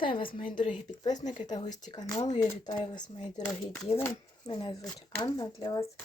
Вітаю вас, мої дорогі підписники та гості каналу. Я вітаю вас, мої дорогі діви. Мене звуть Анна. Для вас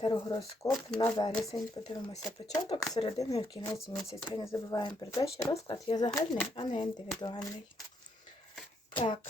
тарогороскоп на вересень. Подивимося початок, середину і в кінець місяця. Не забуваємо про те, що розклад є загальний, а не індивідуальний. Так,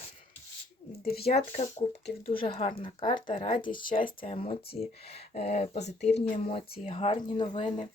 дев'ятка кубків. Дуже гарна карта. Радість, щастя, емоції, е, позитивні емоції, гарні новини,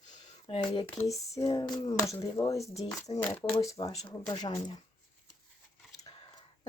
е, якісь, е, можливо, здійснення якогось вашого бажання.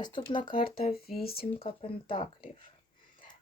Наступна карта вісімка пентаклів.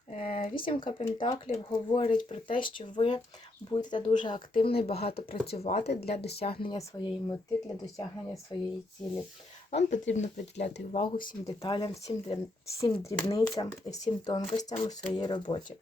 Е, Вісімка пентаклів говорить про те, що ви будете дуже активно і багато працювати для досягнення своєї мети, для досягнення своєї цілі. Вам потрібно приділяти увагу всім деталям, всім, всім дрібницям і всім тонкостям у своїй роботі,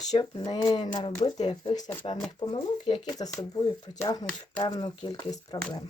щоб не наробити якихось певних помилок, які за собою потягнуть в певну кількість проблем.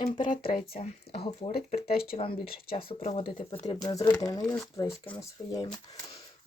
Імператриця говорить про те, що вам більше часу проводити потрібно з родиною, з близькими своїми.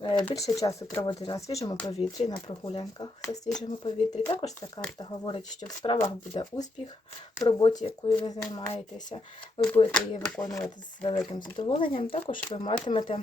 Е, Більше часу проводити на свіжому повітрі, на прогулянках на свіжому повітрі. Також ця карта говорить, що в справах буде успіх в роботі, якою ви займаєтеся. Ви будете її виконувати з великим задоволенням. Також ви матимете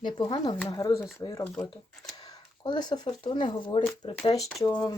непогану винагороду за свою роботу. Колесо фортуни говорить про те, що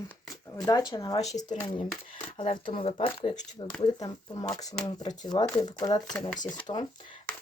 вдача на вашій стороні. Але в тому випадку, якщо ви будете по максимуму працювати і викладатися на всі 100,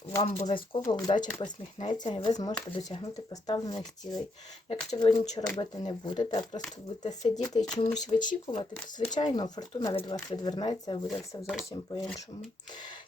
вам обов'язково вдача посміхнеться і ви зможете досягнути поставлених цілей. Якщо ви нічого робити не будете, а просто будете сидіти і чомусь вичікувати, то, звичайно, фортуна від вас відвернеться буде все зовсім по-іншому.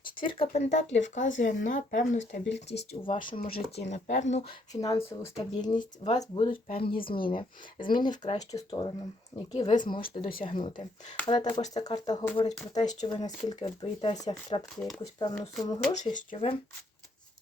Четвірка пентаклів вказує на певну стабільність у вашому житті, на певну фінансову стабільність. У вас будуть певні зміни, зміни в кращу сторону, які ви зможете досягнути. Але також ця карта говорить про те, що ви наскільки боїтеся втратити якусь певну суму грошей, що ви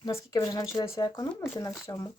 наскільки вже навчилися економити на всьому.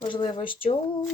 Можливо, що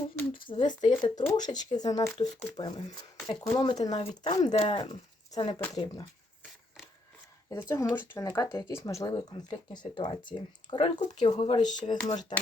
ви стаєте трошечки занадто скупими. Економити навіть там, де це не потрібно. І за цього можуть виникати якісь можливі конфліктні ситуації. Король Кубків говорить, що ви зможете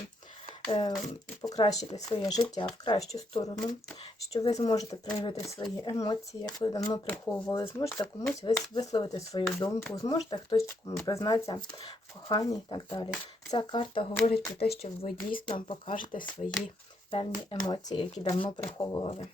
покращити своє життя в кращу сторону, що ви зможете проявити свої емоції, як ви давно приховували, зможете комусь висловити свою думку, зможете хтось признатися в коханні і так далі. Ця карта говорить про те, що ви дійсно покажете свої певні емоції, які давно приховували.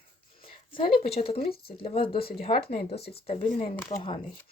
Взагалі, початок місяця для вас досить гарний, досить стабільний і непоганий.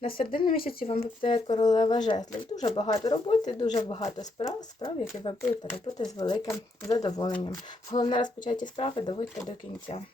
На середину місяці вам випадає королева жезлів. Дуже багато роботи, дуже багато справ, справ, які ви будете робити з великим задоволенням. Головне розпочаті справи доводьте до кінця.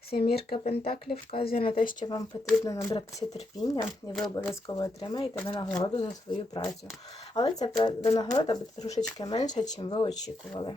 Семірка Пентаклів вказує на те, що вам потрібно набратися терпіння, і ви обов'язково отримаєте винагороду за свою працю. Але ця винагорода буде трошечки менша, чим ви очікували.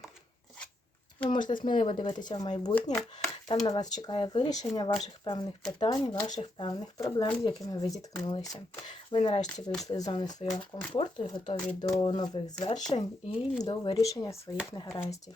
Ви можете сміливо дивитися в майбутнє. Там на вас чекає вирішення ваших певних питань, ваших певних проблем, з якими ви зіткнулися. Ви нарешті вийшли з зони свого комфорту і готові до нових звершень і до вирішення своїх негараздів.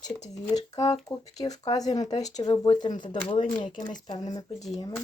Четвірка кубків вказує на те, що ви будете задоволені якимись певними подіями,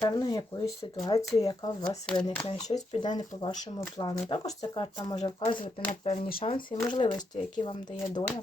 певною якоюсь ситуацією, яка у вас виникне. Щось піде не по вашому плану. Також ця карта може вказувати на певні шанси і можливості, які вам дає доля.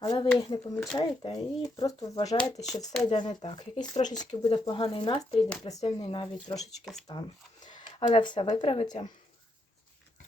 Але ви їх не помічаєте і просто вважаєте, що все йде не так. Якийсь трошечки буде поганий настрій, депресивний навіть трошечки стан. Але все виправиться.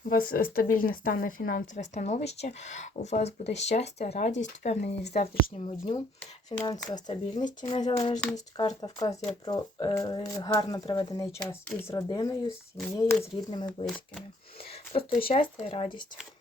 У вас стабільне стане фінансове становище, у вас буде щастя, радість, впевненість в завтрашньому дню, фінансова стабільність і незалежність. Карта вказує про е, гарно проведений час із родиною, з сім'єю, з рідними, близькими. Просто щастя і радість.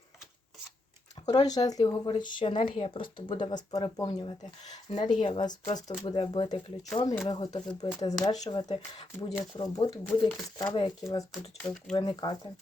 Король жезлів говорить, що енергія просто буде вас переповнювати. Енергія вас просто буде бити ключом, і ви готові будете звершувати будь-яку роботу, будь-які справи, які у вас будуть виникати.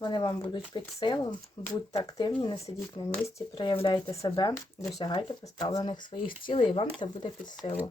Вони вам будуть під силу, будьте активні, не сидіть на місці, проявляйте себе, досягайте поставлених своїх цілей, і вам це буде під силу.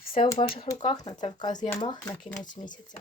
Все у ваших руках, на це вказує мах на кінець місяця.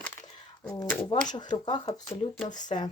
У, ваших руках абсолютно все.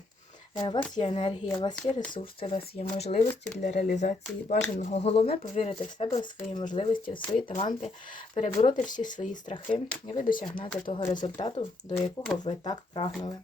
Е, У вас є енергія, у вас є ресурси, у вас є можливості для реалізації бажаного. Головне повірити в себе, в свої можливості, в свої таланти, перебороти всі свої страхи, і ви досягнете того результату, до якого ви так прагнули.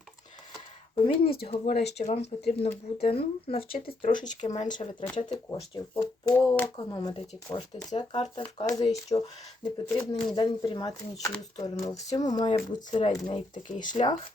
Помірність говорить, що вам потрібно буде ну, навчитись трошечки менше витрачати коштів, поекономити ті кошти. Ця карта вказує, що не потрібно ніде не приймати нічию сторону. Всьому має бути середній такий шлях.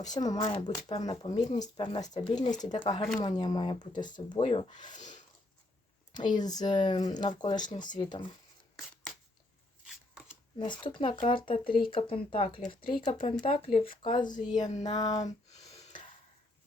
У всьому має бути певна помірність, певна стабільність і така гармонія має бути з собою і з е, навколишнім світом. Наступна карта Трійка Пентаклів. Трійка Пентаклів вказує на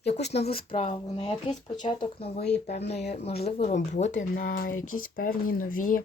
якусь нову справу, на якийсь початок нової певної, можливо, роботи, на якісь певні нові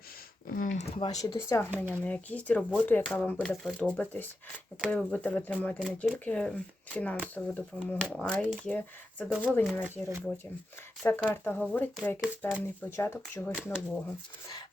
ваші досягнення, на якісь роботу, яка вам буде подобатись, якою ви будете отримувати не тільки фінансову допомогу, а й задоволення на тій роботі. Ця карта говорить про якийсь певний початок чогось нового.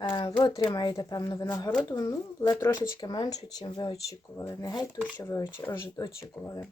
Е, Ви отримаєте певну винагороду, ну, але трошечки меншу, чим ви очікували. Не геть ту, що ви очікували.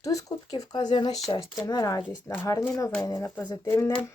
Туз кубків вказує на щастя, на радість, на гарні новини, на позитивне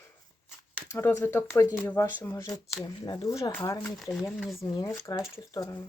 розвиток подій у вашому житті, на дуже гарні, приємні зміни в кращу сторону.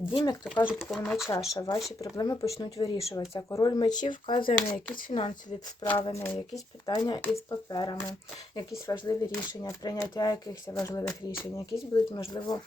Дім, як то кажуть, повна чаша. Ваші проблеми почнуть вирішуватися. Король мечів вказує на якісь фінансові справи, на якісь питання із паперами, якісь важливі рішення, прийняття якихось важливих рішень, якісь будуть, можливо,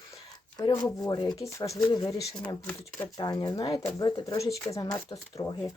переговори, якісь важливі вирішення будуть питання. Знаєте, будете трошечки занадто строгі.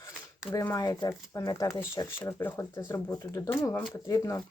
Ви маєте пам'ятати, що якщо ви приходите з роботи додому, вам потрібно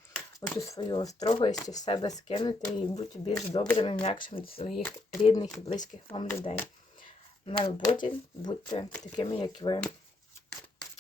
оцю свою строгость в себе скинути і бути більш добрим і м'якшим до своїх рідних і близьких вам людей. На роботі будьте такими, як ви,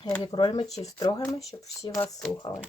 як і король мечів, строгими, щоб всі вас слухали.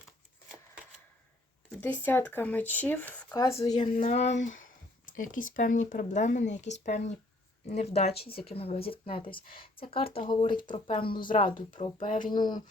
Десятка мечів вказує на якісь певні проблеми, на якісь певні невдачі, з якими ви зіткнетесь. Ця карта говорить про певну зраду, про певну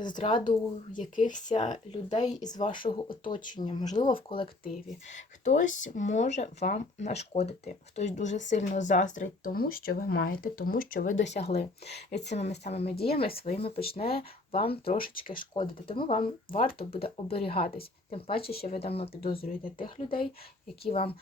зраду якихось людей із вашого оточення, можливо, в колективі. Хтось може вам нашкодити, хтось дуже сильно заздрить тому, що ви маєте, тому що ви досягли. І цими самими діями своїми почне вам трошечки шкодити. Тому вам варто буде оберігатись. Тим паче, що ви давно підозрюєте тих людей, які вам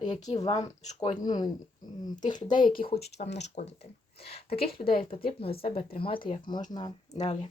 які вам шкод... ну, тих людей, які хочуть вам нашкодити. Таких людей потрібно від себе тримати як можна далі.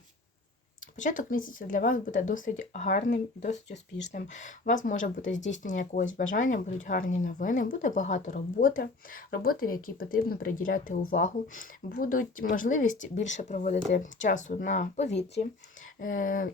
Початок місяця для вас буде досить гарним і досить успішним. У вас може бути здійснення якогось бажання, будуть гарні новини, буде багато роботи, роботи, в якій потрібно приділяти увагу, будуть можливість більше проводити часу на повітрі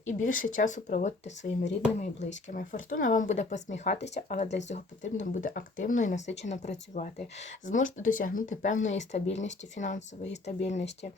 і більше часу проводити своїми рідними і близькими. Фортуна вам буде посміхатися, але для цього потрібно буде активно і насичено працювати. Зможете досягнути певної стабільності, фінансової стабільності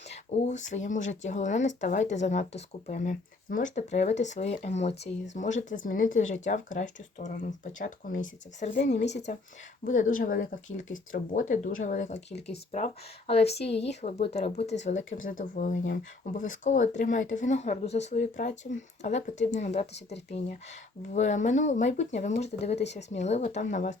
у своєму житті. Головне, не ставайте занадто скупими. Зможете проявити свої емоції, зможете змінити життя в кращу сторону в початку місяця. В середині місяця буде дуже велика кількість роботи, дуже велика кількість справ, але всі їх ви будете робити з великим задоволенням. Обов'язково отримаєте винагороду за свою працю, але потрібно набратися терпіння. В минуле майбутнє ви можете дивитися сміливо, там на вас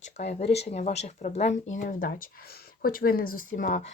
чекає вирішення ваших проблем і невдач. Хоч ви не з усіма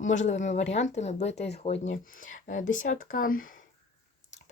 можливими варіантами будете згодні. Е, Десятка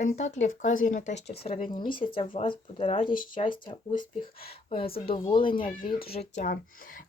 Пентаклів вказує на те, що в середині місяця у вас буде радість, щастя, успіх, е, задоволення від життя.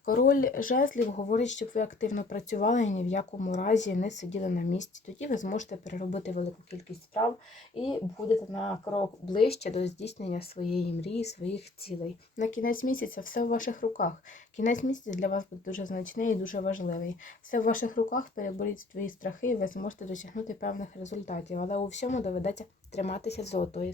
Король жезлів говорить, щоб ви активно працювали і ні в якому разі не сиділи на місці. Тоді ви зможете переробити велику кількість справ і будете на крок ближче до здійснення своєї мрії, своїх цілей. На кінець місяця все в ваших руках. Кінець місяця для вас буде дуже значний і дуже важливий. Все в ваших руках, переборіть свої страхи, і ви зможете досягнути певних результатів, але у всьому доведеться триматися золотої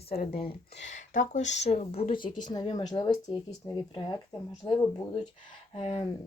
середини. Також е, будуть якісь нові можливості, якісь нові проекти, можливо, будуть. ем,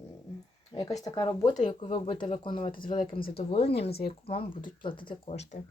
Якась така робота, яку ви будете виконувати з великим задоволенням, за яку вам будуть платити кошти.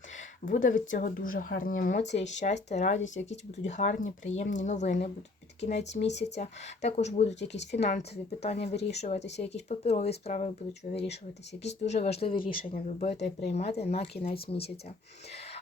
Буде від цього дуже гарні емоції, щастя, радість, якісь будуть гарні, приємні новини будуть під кінець місяця. Також будуть якісь фінансові питання вирішуватися, якісь паперові справи будуть вирішуватися, якісь дуже важливі рішення ви будете приймати на кінець місяця.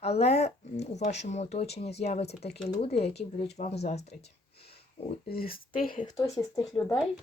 Але у вашому оточенні з'являться такі люди, які будуть вам заздрити. З тих, хтось із тих людей,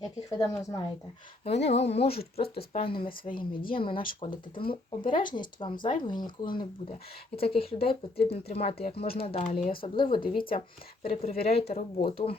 яких ви давно знаєте, вони вам можуть просто з певними своїми діями нашкодити. Тому обережність вам зайвою ніколи не буде. І таких людей потрібно тримати як можна далі. І особливо дивіться, перепровіряйте роботу,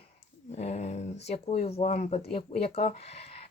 е, з якою вам яка,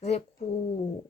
за яку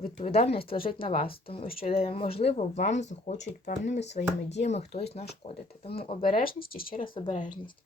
відповідальність лежить на вас, тому що е, можливо вам захочуть певними своїми діями хтось нашкодити. Тому обережність і ще раз обережність.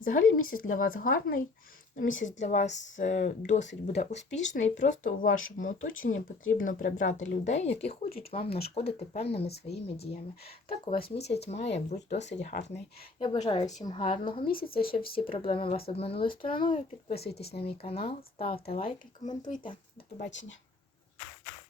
Взагалі місяць для вас гарний, Місяць для вас е, досить буде успішний, просто у вашому оточенні потрібно прибрати людей, які хочуть вам нашкодити певними своїми діями. Так у вас місяць має бути досить гарний. Я бажаю всім гарного місяця, щоб всі проблеми вас обминули стороною. Підписуйтесь на мій канал, ставте лайки, коментуйте. До побачення.